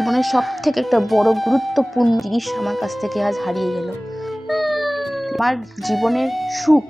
জীবনের সব থেকে একটা বড় গুরুত্বপূর্ণ জিনিস আমার কাছ থেকে আজ হারিয়ে গেল। আমার জীবনের সুখ,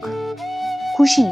খুশি,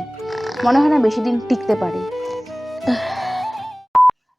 মনে হয় না বেশি দিন টিকতে পারে।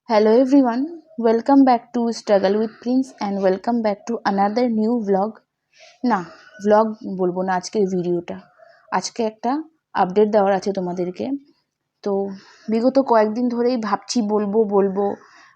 Hello everyone welcome back to struggle with Prince and welcome back to another new vlog না ভ্লগ বলব না, আজকের ভিডিওটা আজকে একটা আপডেট দেওয়ার আছে তোমাদেরকে। তো বিগত কয়েকদিন ধরেই ভাবছি, বলব বলব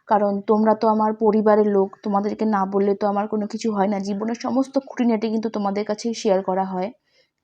কারণ তোমরা তো আমার পরিবারের লোক, তোমাদেরকে না বললে তো আমার কোনো কিছু হয় না। জীবনের সমস্ত খুঁটিনাটি কিন্তু তোমাদের কাছেই শেয়ার করা হয়।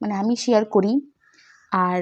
মানে আমি শেয়ার করি। আর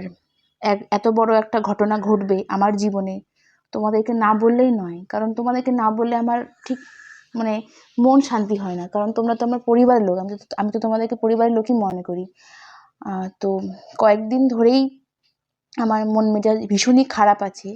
এত বড় একটা ঘটনা ঘটবে আমার জীবনে, তোমাদেরকে না বললেই নয়। কারণ তোমাদেরকে না বললে আমার ঠিক মানে মন শান্তি হয় না। কারণ তোমরা তো আমার পরিবারের লোক, আমি তো আমি তো তোমাদেরকে পরিবারের লোকই মনে করি। তো কয়েকদিন ধরেই আমার মন মেজাজ ভীষণই খারাপ আছে।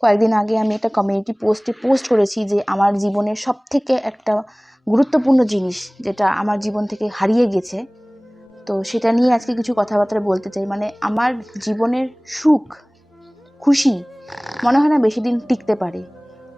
কয়েকদিন আগে আমি একটা কমিউনিটি পোস্টে পোস্ট করেছি যে আমার জীবনের সব থেকে একটা গুরুত্বপূর্ণ জিনিস যেটা আমার জীবন থেকে হারিয়ে গেছে। তো সেটা নিয়ে আজকে কিছু কথাবার্তা বলতে চাই। মানে আমার জীবনের সুখ, খুশি মনে হয় না বেশি দিন টিকতে পারে।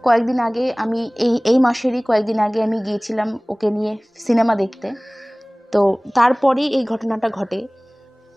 কয়েকদিন আগে আমি এই এই মাসেরই কয়েকদিন আগে আমি গিয়েছিলাম ওকে নিয়ে সিনেমা দেখতে। তো তারপরেই এই ঘটনাটা ঘটে।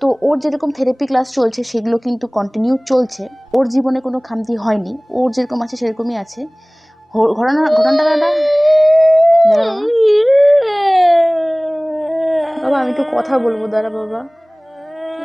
তো ওর যেরকম থেরাপি ক্লাস চলছে সেগুলো কিন্তু কন্টিনিউ চলছে। ওর জীবনে কোনো খামতি হয়নি। ওর যেরকম আছে সেরকমই আছে। ঘটনা ঘটনাটা বাবা। আমি তো কথা বলব দাঁড়া বাবা।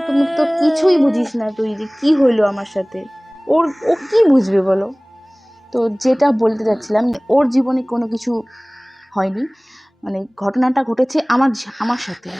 তুমি তো কিছুই বুঝিস না তুই যে কী হইল আমার সাথে। ওর ও কি বুঝবে বলো? তো যেটা বলতে যাচ্ছিলাম ওর জীবনে কোনো কিছু হয়নি। মানে ঘটনাটা ঘটেছে আমার আমার সাথে।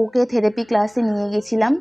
ওকে থেরাপি ক্লাসে নিয়ে গেছিলাম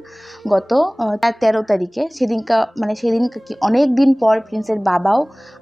গত তার তেরো তারিখে। সেদিনকা মানে সেদিন কি অনেক দিন পর প্রিন্সের বাবাও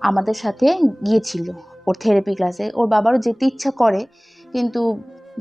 আমাদের সাথে গিয়েছিল ওর থেরাপি ক্লাসে ওর বাবারও যেতে ইচ্ছা করে, কিন্তু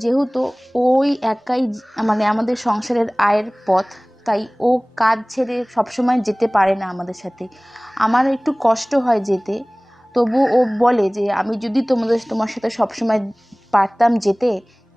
যেহেতু ওই একাই মানে আমাদের সংসারের আয়ের পথ, তাই ও কাজ ছেড়ে সবসময় যেতে পারে না আমাদের সাথে। আমার একটু কষ্ট হয় যেতে, তবু ও বলে যে, আমি যদি তোমাদের, তোমার সাথে সবসময় পারতাম যেতে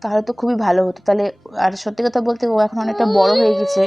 তাহলে তো খুবই ভালো হতো। তাহলে, আর সত্যি কথা বলতে ও এখন অনেকটা বড় হয়ে গেছে।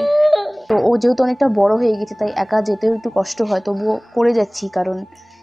তো ও যেহেতু অনেকটা বড় হয়ে গেছে, তাই একা যেতেও একটু কষ্ট হয়। তবুও করে যাচ্ছি, কারণ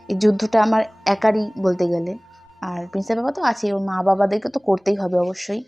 এই যুদ্ধটা আমার একারই বলতে গেলে। আর প্রিন্সেপ বাবা তো আছে ওর মা বাবাদেরকে তো করতেই হবে অবশ্যই।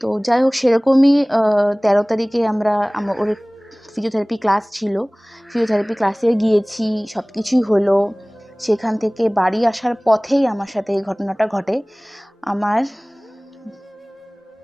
তো যাই হোক, সেরকমই তেরো তারিখে আমরা, আমার, ওর ফিজিওথেরাপি ক্লাস ছিল। ফিজিওথেরাপি ক্লাসে গিয়েছি সব কিছুই হলো। সেখান থেকে বাড়ি আসার পথেই আমার সাথে এই ঘটনাটা ঘটে। আমার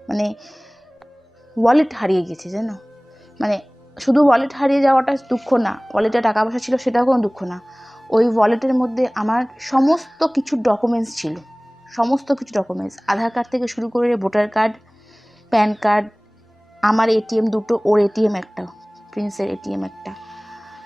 মানে ওয়ালেট হারিয়ে গেছে, জানো? মানে শুধু ওয়ালেট হারিয়ে যাওয়াটা দুঃখ না ওয়ালেটে টাকা পয়সা ছিল সেটাও কোনো দুঃখ না। ওই ওয়ালেটের মধ্যে আমার সমস্ত কিছু ডকুমেন্টস ছিল। সমস্ত কিছু ডকুমেন্টস আধার কার্ড থেকে শুরু করে ভোটার কার্ড প্যান কার্ড আমার এটিএম দুটো, ওর এটিএম একটা প্রিন্সের এটিএম একটা।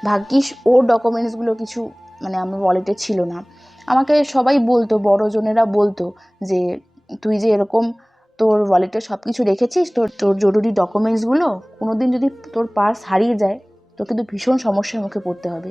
ভাগ্যিস ওর ডকুমেন্টসগুলো কিছু মানে আমার ওয়ালেটে ছিল না। আমাকে সবাই বলতো বড়জনেরা বলতো যে, তুই যে এরকম তোর ওয়ালেটে সব কিছু রেখেছিস? তোর তোর জরুরি ডকুমেন্টসগুলো কোনো দিন যদি তোর পার্স হারিয়ে যায় তো কিন্তু ভীষণ সমস্যার মুখে পড়তে হবে।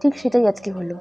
ঠিক সেটাই আজকে হলো।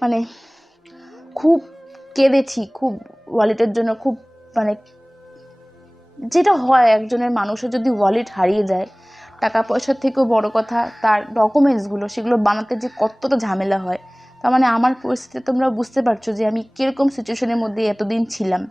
মানে খুব কেঁদেছি, খুব ওয়ালেটের জন্য খুব মানে যেটা হয়, একজনের মানুষের যদি ওয়ালেট হারিয়ে যায়, টাকা পয়সার থেকেও বড় কথা, তার ডকুমেন্টসগুলো সেগুলো বানাতে যে কতটা ঝামেলা হয় তার মানে আমার পরিস্থিতি তোমরা বুঝতে পারছ যে আমি কীরকম সিচুয়েশনের মধ্যে এতদিন ছিলাম।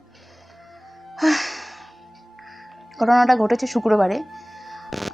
ঘটনাটা ঘটেছে শুক্রবারে।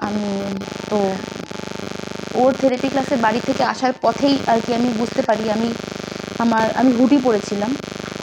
আমি তো ওর থেরাপি ক্লাসে বাড়ি থেকে আসার পথেই আর কি আমি বুঝতে পারি আমি আমার, আমি হুডি পরেছিলাম।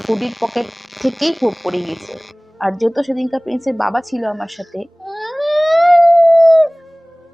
হুডির পকেট থেকেই পড়ে গেছে আর যেহেতু সেদিনকার প্রিন্সের বাবা ছিল আমার সাথে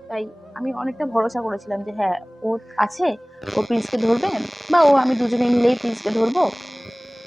তাই আমি অনেকটা ভরসা করেছিলাম যে হ্যাঁ ও আছে, ও প্রিন্সকে ধরবে বা ও আমি দুজনে মিলেই প্রিন্সকে ধরবো।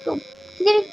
তো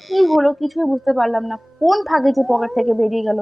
কি হলো কিছুই বুঝতে পারলাম না। কোন ফাঁকে যে পকেট থেকে বেরিয়ে গেল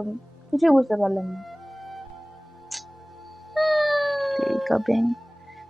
কিছুই বুঝতে পারলাম না।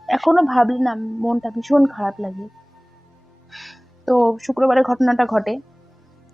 এখনও ভাবলে না মনটা ভীষণ খারাপ লাগে। তো শুক্রবারে ঘটনাটা ঘটে।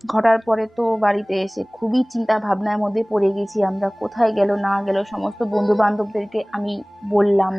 ঘটার পরে তো বাড়িতে এসে খুবই চিন্তা ভাবনার মধ্যে পড়ে গেছি আমরা। কোথায় গেল, না গেল, সমস্ত বন্ধু বান্ধবদেরকে আমি বললাম।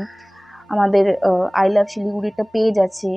আমাদের আই লাভ শিলিগুড়ি একটা পেজ আছে।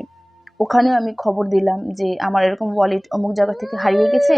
ওখানেও আমি খবর দিলাম যে আমার এরকম ওয়ালেট অমুক জায়গা থেকে হারিয়ে গেছে।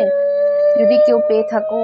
যদি কেউ পেয়ে থাকো,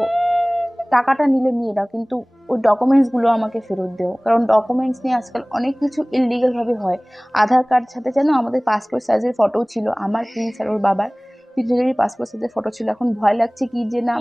টাকাটা নিলে নিয়ে নাও, কিন্তু ওই ডকুমেন্টসগুলো আমাকে ফেরত দেও। কারণ ডকুমেন্টস নিয়ে আজকাল অনেক কিছু ইললিগালভাবে হয়। আধার কার্ড সাথে যেন আমাদের পাসপোর্ট সাইজের ফটোও ছিল, আমার প্রিন্স আর ওর বাবার। তিনজনেরই পাসপোর্ট সাইজের ফটো ছিল। এখন ভয় লাগছে কি যে না।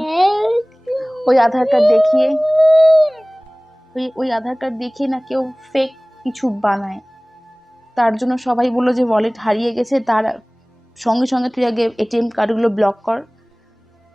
ওই আধার কার্ড দেখিয়ে। ওই ওই আধার কার্ড দেখিয়ে না কেউ ফেক কিছু বানায়। তার জন্য সবাই বলল যে ওয়ালেট হারিয়ে গেছে। তার সঙ্গে সঙ্গে তুই আগে এটিএম কার্ডগুলো ব্লক কর।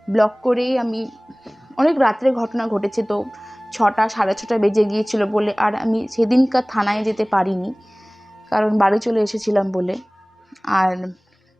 ব্লক করেই আমি অনেক রাত্রে ঘটনা ঘটেছে তো ছটা সাড়ে ছটা বেজে গিয়েছিল বলে। আর আমি সেদিনকার থানায় যেতে পারিনি। কারণ বাড়ি চলে এসেছিলাম বলে। আর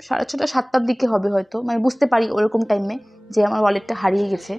সাড়ে ছটা, সাতটার দিকে হবে হয়তো। মানে বুঝতে পারি ওরকম টাইমে যে আমার ওয়ালেটটা হারিয়ে গেছে।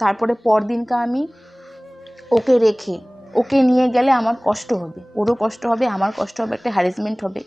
তারপরে পরদিনকা আমি ওকে রেখে, ওকে নিয়ে গেলে আমার কষ্ট হবে। ওরও কষ্ট হবে, আমার কষ্ট হবে, একটা হ্যারাসমেন্ট হবে।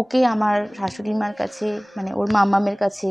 ওকে আমার শাশুড়ি মার কাছে মানে ওর মামামের কাছে,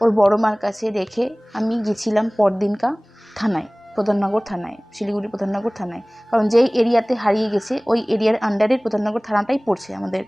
ওর বড় মার কাছে রেখে আমি গেছিলাম পরদিনকা থানায়, প্রধাননগর থানায়, শিলিগুড়ি প্রধাননগর থানায়। কারণ যেই এরিয়াতে হারিয়ে গেছে, ওই এরিয়ার আন্ডারে প্রধাননগর থানাটাই পড়ছে আমাদের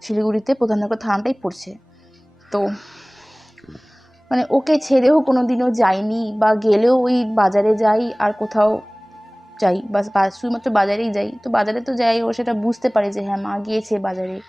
শিলিগুড়িতে প্রধাননগর থানাটাই পড়ছে। তো মানে ওকে ছেড়েও কোনো দিনও যাইনি বা গেলেও ওই বাজারে যাই আর কোথাও যাই বা- শুধুমাত্র বাজারেই যাই। তো বাজারে তো যাই, ও সেটা বুঝতে পারে যে হ্যাঁ মা গিয়েছে বাজারে।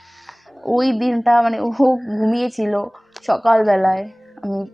ওই দিনটা মানে ও ঘুমিয়েছিল সকালবেলায়। আমি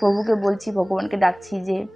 প্রভুকে বলছি, ভগবানকে ডাকছি যে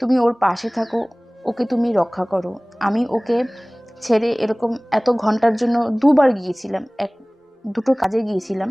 তুমি ওর পাশে থাকো, ওকে তুমি রক্ষা করো। আমি ওকে ছেড়ে এরকম এত ঘণ্টার জন্য দুবার গিয়েছিলাম, এক দুটো কাজে গিয়েছিলাম।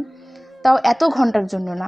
তাও এত ঘণ্টার জন্য না।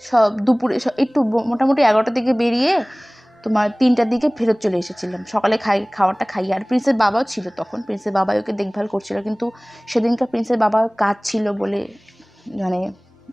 সব দুপুরে একটু মোটামুটি এগারোটা থেকে বেরিয়ে তোমার তিনটার দিকে ফেরত চলে এসেছিলাম। সকালে খাই, খাবারটা খাইয়ে আর প্রিন্সের বাবাও ছিল তখন। প্রিন্সের বাবাই ওকে দেখভাল করছিল। কিন্তু সেদিনকার প্রিন্সের বাবার কাজ ছিল বলে মানে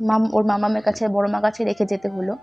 মাম, ওর মামামের কাছে বড় মা কাছে রেখে যেতে হলো।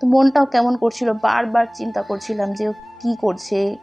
তো মনটাও কেমন করছিল? বারবার চিন্তা করছিলাম যে কী করছে?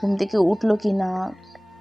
ঘুম থেকে উঠল কি না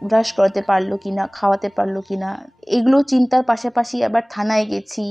ব্রাশ করাতে পারল কি না খাওয়াতে পারল কি না এগুলো চিন্তার পাশাপাশি আবার থানায় গেছি,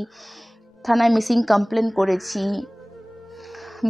থানায় মিসিং কমপ্লেন করেছি।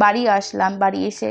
বাড়ি আসলাম, বাড়ি এসে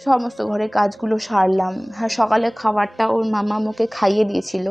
সমস্ত ঘরের কাজগুলো সারলাম। হ্যাঁ সকালে খাবারটা ওর মামা মুখে খাইয়ে দিয়েছিল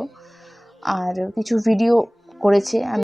আর কিছু ভিডিও করেছে, আমি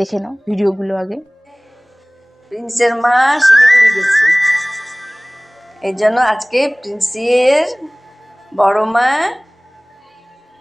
দেখে নাও ভিডিওগুলো আগে। প্রিন্সের মা শিলিগুড়ি গেছে। এই জন্য আজকে প্রিন্সের বড় মা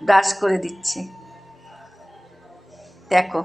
ব্রাশ করে দিচ্ছে। দেখো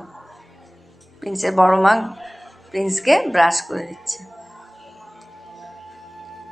প্রিন্সের বড় মা প্রিন্সকে ব্রাশ করে দিচ্ছে।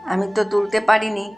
আমি তো তুলতে পারিনি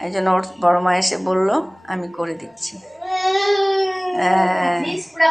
এই জন্য ওর বড় মা এসে বলল আমি করে দিচ্ছি। হ্যাঁ।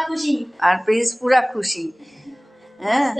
খুশি। আর প্রিন্স পুরা খুশি। হ্যাঁ।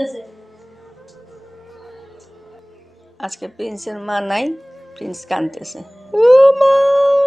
আজকে প্রিন্সের মা নাই প্রিন্স কাঁদতেছে। দেখ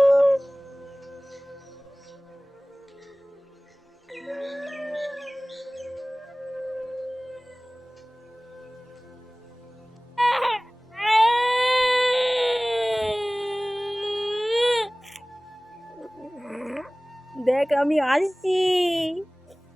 আমি আসছি।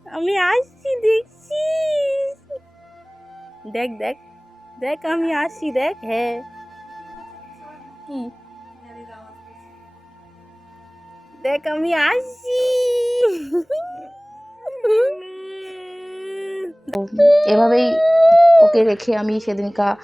আমি আসছি, দেখছি। দেখ দেখ দেখ, আমি আসছি, দেখ হ্যাঁ। কি? দেখ, আমি আসছি। এভাবেই ওকে রেখে আমি সেদিনকা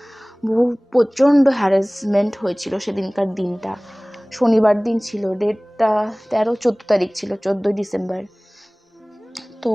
বহু প্রচণ্ড হ্যারাসমেন্ট হয়েছিল সেদিনকার দিনটা। শনিবার দিন ছিল, ডেটটা তেরো, চোদ্দ তারিখ ছিল, চোদ্দোই ডিসেম্বর। তো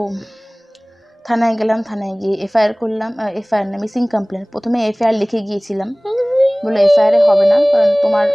থানায় গেলাম, থানায় গিয়ে এফআইআর করলাম এফআইআর না, মিসিং কমপ্লেন। প্রথমে এফআইআর লিখে গিয়েছিলাম। বলে এফআইআরে হবে না, কারণ তোমার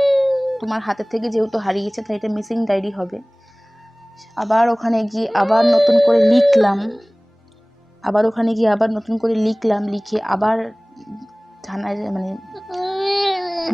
তোমার হাতের থেকে যেহেতু হারিয়েছে, তাই এটা মিসিং ডায়েরি হবে। আবার ওখানে গিয়ে আবার নতুন করে লিখলাম। আবার ওখানে গিয়ে আবার নতুন করে লিখলাম, লিখে আবার থানায় মানে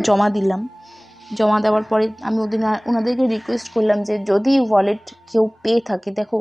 জমা দিলাম। জমা দেওয়ার পরে আমি ওদের ওনাদেরকে রিকোয়েস্ট করলাম যে যদি ওয়ালেট কেউ পেয়ে থাকে, দেখো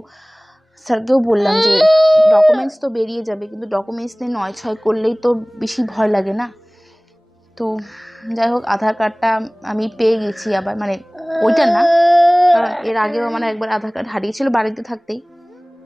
স্যারকেও বললাম যে ডকুমেন্টস তো বেরিয়ে যাবে, কিন্তু ডকুমেন্টস নিয়ে নয় ছয় করলেই তো বেশি ভয় লাগে না। তো যাই হোক, আধার কার্ডটা আমি পেয়ে গেছি আবার মানে ওইটা না এর আগেও আমার একবার আধার কার্ড হারিয়েছিল বাড়িতে থাকতেই।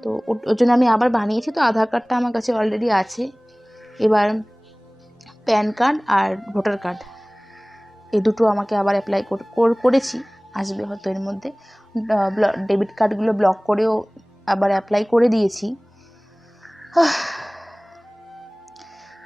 তো ওর জন্য আমি আবার বানিয়েছি, তো আধার কার্ডটা আমার কাছে অলরেডি আছে। এবার প্যান কার্ড আর ভোটার কার্ড এই দুটো আমাকে আবার অ্যাপ্লাই করেছি। আসবে হয়তো এর মধ্যে। ডেবিট কার্ডগুলো ব্লক করেও আবার অ্যাপ্লাই করে দিয়েছি।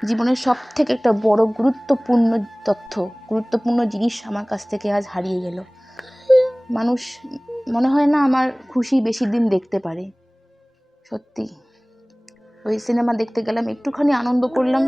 জীবনের সব থেকে একটা বড় গুরুত্বপূর্ণ তথ্য, গুরুত্বপূর্ণ জিনিস আমার কাছ থেকে আজ হারিয়ে গেল। মানুষ, মনে হয় না আমার খুশি বেশি দিন দেখতে পারে। সত্যি। ওই সিনেমা দেখতে গেলাম, একটুখানি আনন্দ করলাম।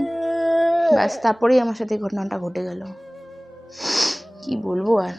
ব্যাস, তারপরেই আমার সাথে ঘটনাটা ঘটে গেল। কি বলব আর?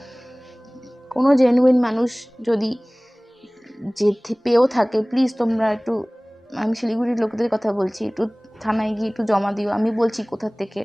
কোনো জেনুইন মানুষ যদি যে পেয়েও থাকে প্লিজ তোমরা একটু, আমি শিলিগুড়ির লোকদের কথা বলছি, একটু থানায় গিয়ে একটু জমা দিও। আমি বলছি কোথা থেকে,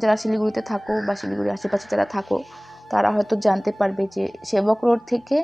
যারা শিলিগুড়িতে থাকো বা শিলিগুড়ির আশেপাশে যারা থাকো, তারা হয়তো জানতে পারবে যে সেবক রোড থেকে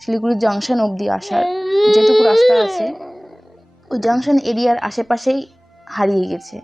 শিলিগুড়ি জাংশন অবধি আসার যেটুকু রাস্তা আছে, ওই জাংশন এরিয়ার আশেপাশেই হারিয়ে গেছে।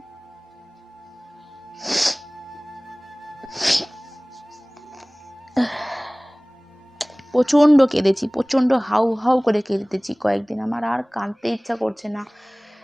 প্রচণ্ড কেঁদেছি, প্রচণ্ড হাউ হাউ করে কেঁদেছি কয়েকদিন। আমার আর কাঁদতে ইচ্ছা করছে না।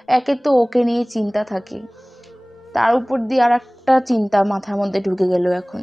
একে তো ওকে নিয়ে চিন্তা থাকে। তার উপর দিয়ে আর একটা চিন্তা মাথার মধ্যে ঢুকে গেল এখন।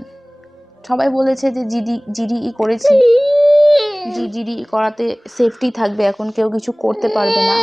সবাই বলেছে যে জিডি জিডিই করেছি। জি জিডি করাতে সেফটি থাকবে এখন, কেউ কিছু করতে পারবে না।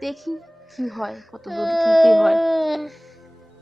দেখি কি হয়, কত দূর কী হয়।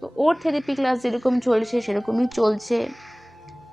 তো ওর থেরাপি ক্লাস যেরকম চলছে, সেরকমই চলছে।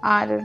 আর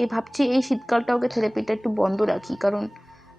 এই ভাবছি এই শীতকালটা ওকে থেরাপিটা একটু বন্ধ রাখি, কারণ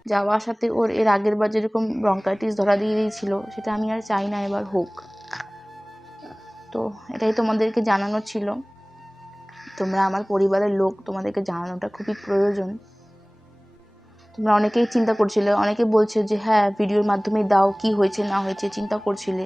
যাওয়া আসাতে ওর এর আগের বার যেরকম ব্রঙ্কাইটিস ধরা দিয়ে দিয়েছিল, সেটা আমি আর চাই না এবার হোক। তো এটাই তোমাদেরকে জানানো ছিল। তোমরা আমার পরিবারের লোক, তোমাদেরকে জানানোটা খুবই প্রয়োজন। তোমরা অনেকেই চিন্তা করছিলে, অনেকে বলছে যে হ্যাঁ ভিডিওর মাধ্যমে দাও, কি হয়েছে, না হয়েছে, চিন্তা করছিলে।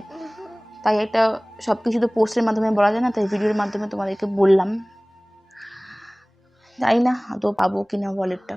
তাই একটা সব কিছু তো পোস্টের মাধ্যমে বলা যায় না, তাই ভিডিওর মাধ্যমে তোমাদেরকে বললাম। জানি না, আদৌ পাবো কিনা ওয়ালেটটা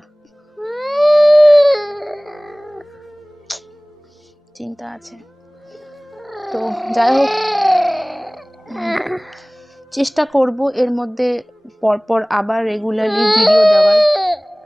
চিন্তা আছে। তো যাই হোক, চেষ্টা করব এর মধ্যে পরপর আবার রেগুলারলি ভিডিও দেওয়ার।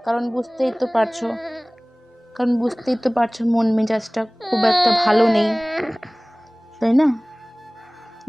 কারণ বুঝতেই তো পারছ, কারণ বুঝতেই তো পারছ মন মেজাজটা খুব একটা ভালো নেই। তাই না?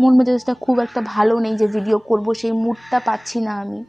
মন মেজাজটা খুব একটা ভালো নেই যে ভিডিও করব, সেই মুডটা পাচ্ছি না আমি।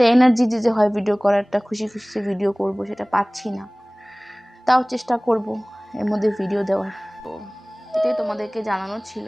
একটা এনার্জি যে হয় ভিডিও করার, একটা খুশি খুশি ভিডিও করব, সেটা পাচ্ছি না। তাও চেষ্টা করব এর মধ্যে ভিডিও দেওয়ার। তো এটাই তোমাদেরকে জানানো ছিল।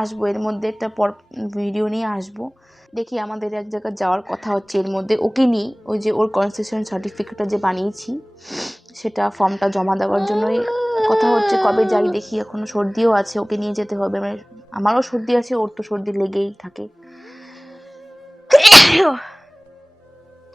আসব এর মধ্যে একটা পর ভিডিও নিয়ে আসব। দেখি আমাদের এক জায়গায় যাওয়ার কথা হচ্ছে এর মধ্যে। ওকে নিয়ে ওই যে ওর কনসেশন সার্টিফিকেটটা যে বানিয়েছি, সেটা ফর্মটা জমা দেওয়ার জন্যই কথা হচ্ছে। কবে যাই দেখি এখনও সর্দিও আছে, ওকে নিয়ে যেতে হবে। মানে আমারও সর্দি আছে, ওর তো সর্দি লেগেই থাকে।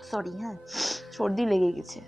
সরি হ্যাঁ সর্দি লেগে গেছে।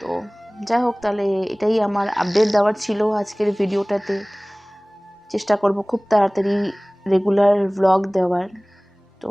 তো যাই হোক, তাহলে এটাই আমার আপডেট দেওয়ার ছিল আজকের ভিডিওটাতে চেষ্টা করব খুব তাড়াতাড়ি রেগুলার ব্লগ দেওয়ার। তো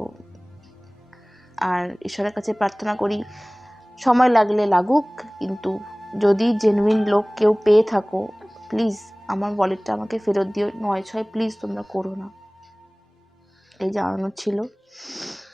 আর ঈশ্বরের কাছে প্রার্থনা করি, সময় লাগলে লাগুক, কিন্তু যদি জেনুইন লোক কেউ পেয়ে থাকো প্লিজ আমার ওয়ালেটটা আমাকে ফেরত দিও। নয় ছয় প্লিজ তোমরা করো না। এই জানানোর ছিল।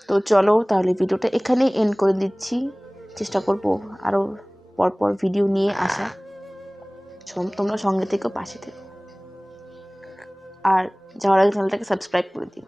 তো চলো তাহলে ভিডিওটা এখানেই এন্ড করে দিচ্ছি। চেষ্টা করব আরও পরপর ভিডিও নিয়ে আসা। তোমরা সঙ্গে থেকেও পাশে থেকে। আর যাওয়ার আগে চ্যানেলটাকে সাবস্ক্রাইব করে দিও।